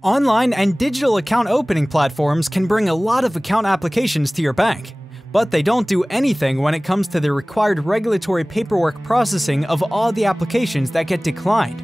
Online and digital account opening platforms can bring a lot of account applications to your bank, but they don't do anything when it comes to the required regulatory paperwork processing of all the applications that get declined.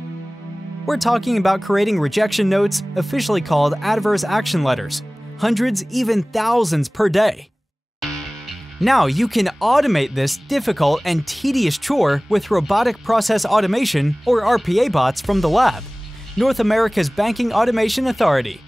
We're talking about creating rejection notes, officially called adverse action letters, hundreds, even thousands per day. Now you can automate this difficult and tedious chore with Robotic Process Automation, or RPA bots from the lab. North America's Banking Automation Authority.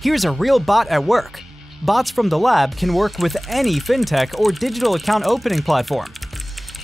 Here's a real bot at work. Bots from the lab can work with any fintech or digital account opening platform.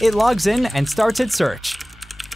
It logs in and starts its search.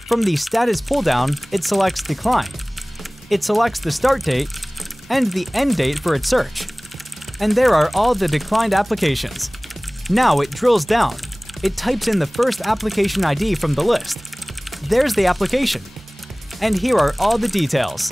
From the status pull-down, it selects declined. It selects the start date and the end date for its search. And there are all the declined applications. Now it drills down. It types in the first application ID from the list. There's the application and here are all the details.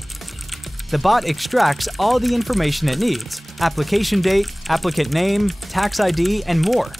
The bot extracts all the information it needs application date, applicant name, tax ID, and more.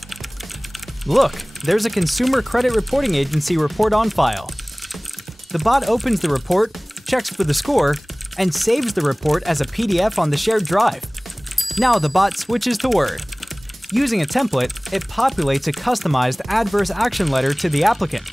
Look, there's a Consumer Credit Reporting Agency report on file. The bot opens the report, checks for the score, and saves the report as a PDF on the shared drive. Now the bot switches to Word. Using a template, it populates a customized adverse action letter to the applicant.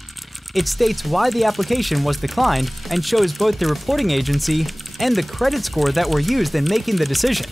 It states why the application was declined and shows both the reporting agency and the credit score that were used in making the decision.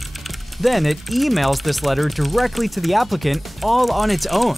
Then it emails this letter directly to the applicant all on its own.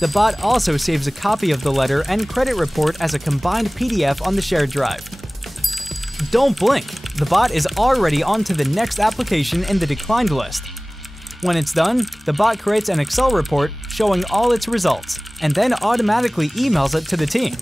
The bot also saves a copy of the letter and credit report as a combined PDF on the shared drive. Don't blink, the bot is already on to the next application in the declined list. When it's done, the bot creates an Excel report showing all its results, and then automatically emails it to the team.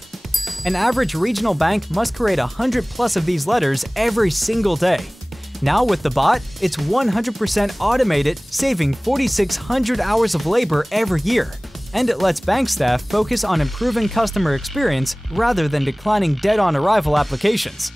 An average regional bank must create 100 plus of these letters every single day. Now with the bot, it's 100% automated, saving 4,600 hours of labor every year. And it lets bank staff focus on improving customer experience rather than declining dead-on arrival applications.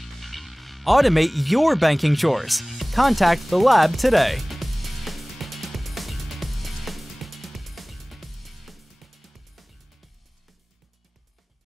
Automate your banking chores. Contact the lab today.